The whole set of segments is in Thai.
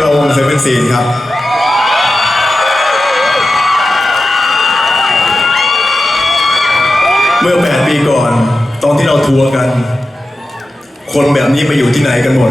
เราวงเซเว่นซีนครับเมื่อ 8 ปีก่อน ตอนที่เราทัวร์กัน คนแบบนี้ไปอยู่ที่ไหนกันหมด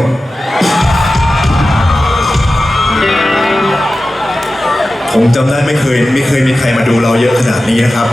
ผมจำได้ไม่เคยไม่เคยมีใครมาดูเราเยอะขนาดนี้นะครับ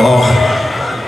อ๋อ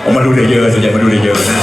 ผมมาดูเดอะเยอะส่วนใหญ่มาดูเดอะเยอะนะ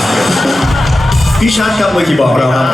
พี่ชัดครับเมื่อคีย์บอร์ดของเราครับ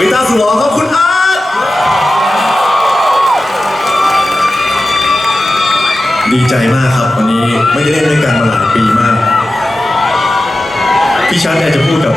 มือตาสุดหล่อครับคุณอาร์ตดีใจมากครับวันนี้ไม่ได้เล่นด้วยกันมาหลายปีมาก พี่ชัดอยากจะพูดกับ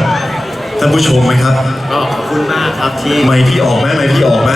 ท่านผู้ชมไหมครับก็ขอบคุณมากครับที่ไม่พี่ออกไหมไม่พี่ออกไหม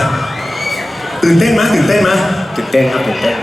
ตื่นเต้นไหมตื่นเต้นไหมตื่นเต้นครับตื่นเต้น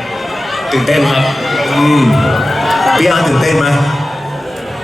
ตื่นเต้นครับอืมพี่อาร์ตตื่นเต้นไหม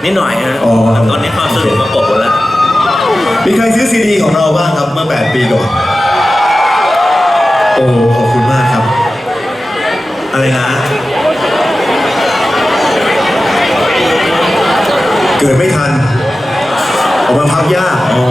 นิดหน่อยฮะอ๋อ แต่ตอนนี้ความสนุกมากบหมดแล้ว มีใครซื้อซีดีของเราบ้างครับเมื่อ 8 ปีก่อน โอ้ ขอบคุณมากครับ อะไรนะ เกิดไม่ทัน ออกมาพับยากอ๋อ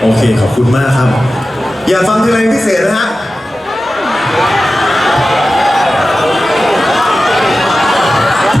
โอเค ขอบคุณมากครับ อยากฟังเพลงพิเศษนะฮะ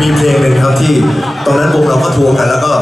มีเพลงหนึ่งครับที่ตอนนั้นวงเราก็ทัวร์กันแล้วก็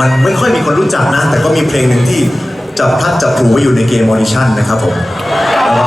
มันไม่ค่อยมีคนรู้จักนะ แต่ก็มีเพลงหนึ่งที่จับพลัดจับผลูไว้อยู่ในเกมออดิชั่นนะครับผมแล้วก็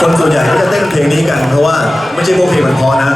คนส่วนใหญ่ก็จะเต้นเพลงนี้กัน เพราะว่าไม่ใช่พวกเพลงมันเพอนะ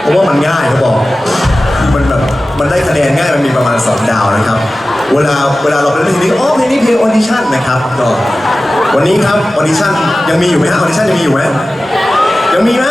เพราะว่ามันง่ายเขาบอกมันแบบมันได้คะแนนง่ายมันมีประมาณ 2 ดาวนะครับ เวลาเวลาเราไปเล่นเพลงนี้อ๋อเพลงนี้เพลงออดิชั่นนะครับก็วันนี้ครับออดิชั่นยังมีอยู่ไหมฮะออดิชั่นยังมีอยู่ไหมยังมีไหม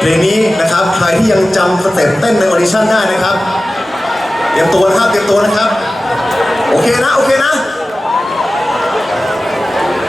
เพลงนี้นะครับใครที่ยังจำสเต็ปเต้นในออดิชั่นได้นะครับ เตรียมตัวนะครับ เตรียมตัวนะครับ โอเคนะ โอเคนะ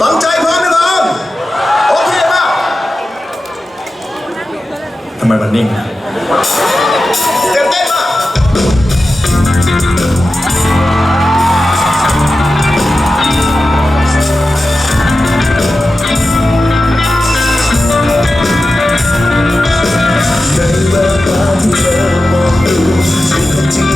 ฟังใจพร้อมไหมพร้อมโอเคป่ะทำไมมันนิ่ง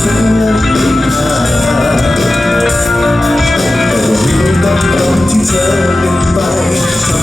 ใ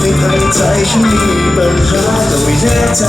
ห้ภายในใจฉันมีปัญหาแต่ไม่แน่ใจ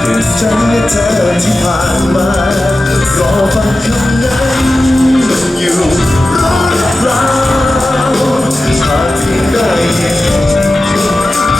เกิดฉันและเธอที่ผ่านมารอฟังคำนั้นอยู่รู้หรือเปล่าหากเพียงได้เห็น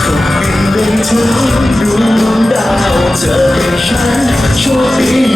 คงบินไปถึงดวงดาวเธอฉันโชคดี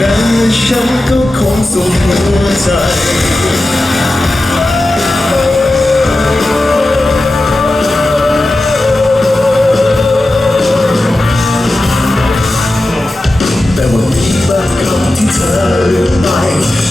นั้นฉันก็คงสุขหัวใจแต่ว่ามีบางคำที่เธอลืมไป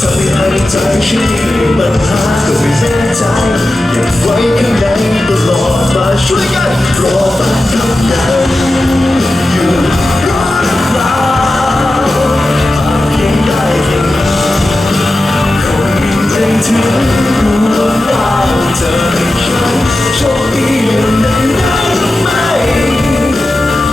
ทำให้ภายในใจฉันมีปัญหาก็ไม่แน่ใจเก็บไว้ข้างในตลอดมาช่วยกันรอฟังคำนั้น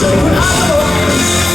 สุขหัวใ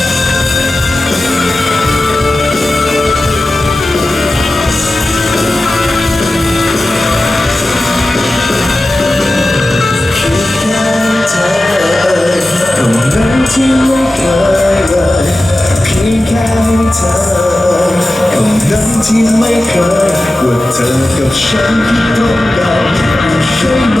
ฉันที่ตรงการอยู่ใช่ไหม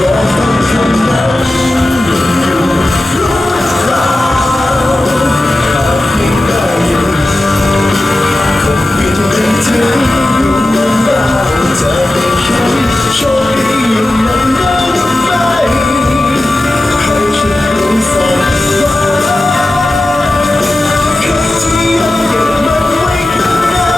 รอฟังคำนั้น